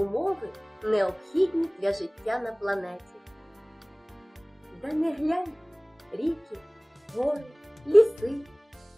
умови, необхідні для життя на планеті. Де не глянь, ріки, гори, ліси,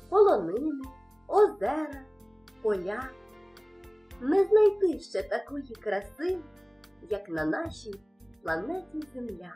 полонини, озера, поля. Не знайти ще такої краси, як на нашій планеті Земля.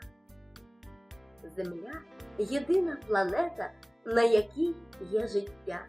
Земля єдина планета, на якій є життя.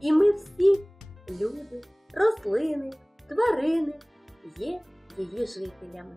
І ми всі люди, рослини, тварини є її жителями.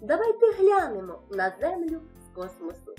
Давайте глянемо на Землю з космосу.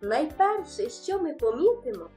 Найперше, що ми помітимо,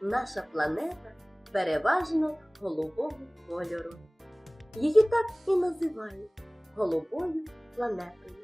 наша планета переважно голубого кольору. Її так і називають голубою планетою.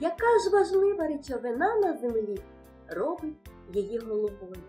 Яка ж важлива речовина на Землі робить її голубою?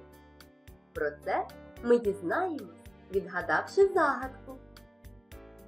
Про це ми дізнаємось, відгадавши загадку.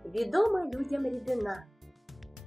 Відома людям рідина,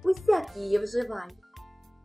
усяк її вживає.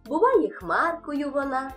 Буває хмаркою вона,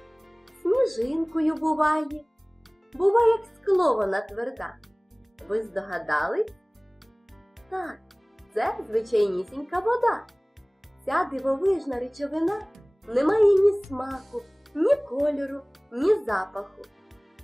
сніжинкою буває, буває, як скло вона тверда. Ви здогадались? Так, це звичайнісінька вода. Ця дивовижна речовина не має ні смаку, ні кольору, ні запаху.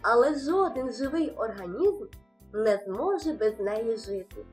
Але жоден живий організм не зможе без неї жити.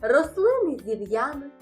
Рослини зів'януть,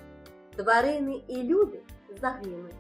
тварини і люди загинуть.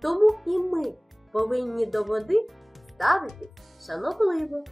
Тому і ми повинні до води ставитись шанобливо,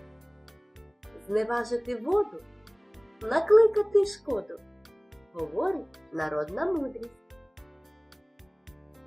зневажити воду, накликати шкоду, говорить народна мудрість.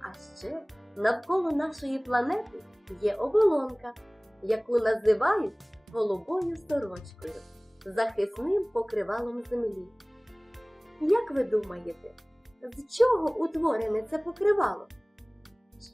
А ще навколо нашої планети є оболонка, яку називають голубою сорочкою, захисним покривалом землі. Як ви думаєте, з чого утворене це покривало?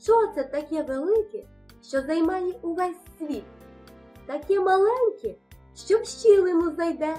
Що це таке велике, що займає увесь світ? Таке маленьке, що в щілину зайде.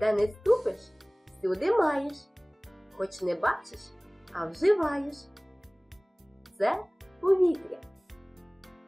Де не ступиш, всюди маєш, хоч не бачиш, а вживаєш. Це повітря.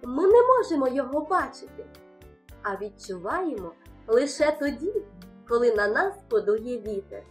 Ми не можемо його бачити, а відчуваємо лише тоді, коли на нас подує вітер.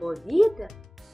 Бо вітер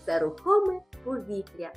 це рухоме повітря.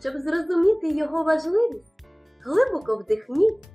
Щоб зрозуміти його важливість, глибоко вдихніть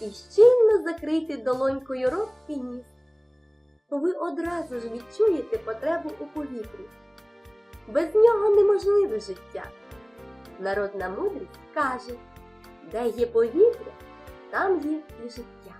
і щільно закрийте долонькою рот і ніс. Ви одразу ж відчуєте потребу у повітрі. Без нього неможливе життя. Народна мудрість каже, де є повітря, там є і життя.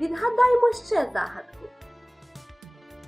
Відгадаймо ще загадку.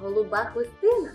Голуба хустина,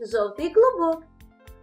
жовтий клубок,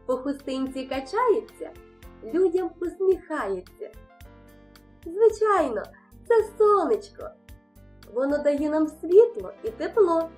по хустинці качається, людям посміхається. Звичайно, це сонечко. Воно дає нам світло і тепло,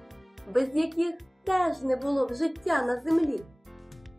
без яких теж не було б життя на землі.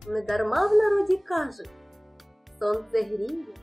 Недарма в народі кажуть, сонце гріє,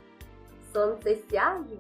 сонце сяє,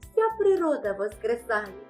вся природа воскресає.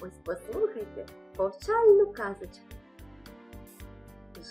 Ось послухайте повчальну казочку.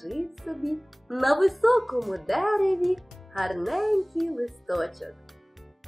Жив собі на високому дереві гарненький листочок.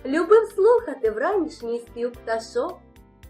Любив слухати вранішній спів пташок,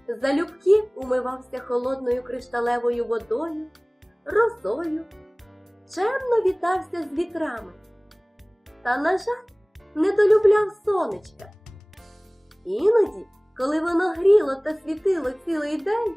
залюбки умивався холодною кришталевою водою, росою, чемно вітався з вітрами. Та, на жаль, недолюбляв сонечка. Іноді, коли воно гріло та світило цілий день,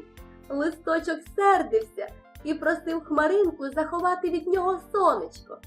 листочок сердився і просив хмаринку заховати від нього сонечко.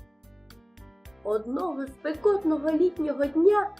Одного спекотного літнього дня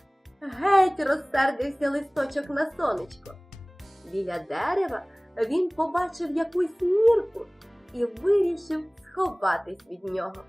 геть розсердився листочок на сонечко. Біля дерева він побачив якусь нірку і вирішив сховатись від нього.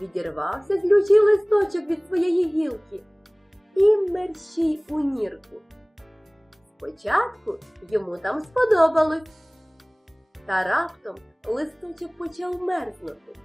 Відірвався злючий листочок від своєї гілки і мерщій у нірку. Спочатку йому там сподобалось, та раптом листочок почав мерзнути.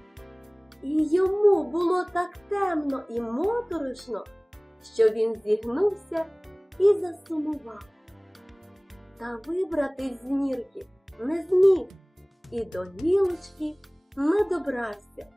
І йому було так темно і моторошно, що він зігнувся і засумував. Та вибратись з нірки не зміг і до гілочки не добрався.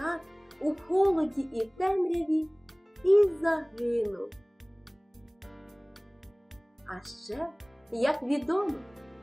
Так у холоді і темряві і загинув. А ще, як відомо,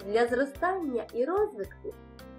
для зростання і розвитку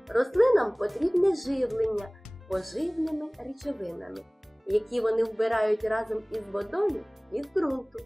рослинам потрібне живлення поживними речовинами, які вони вбирають разом із водою із ґрунту.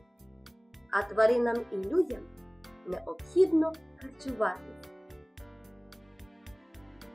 А тваринам і людям необхідно харчуватися.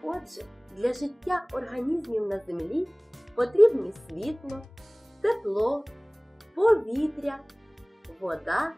Отже, для життя організмів на землі потрібні світло, тепло, повітря, вода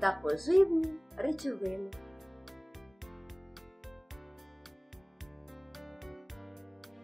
та поживні речовини.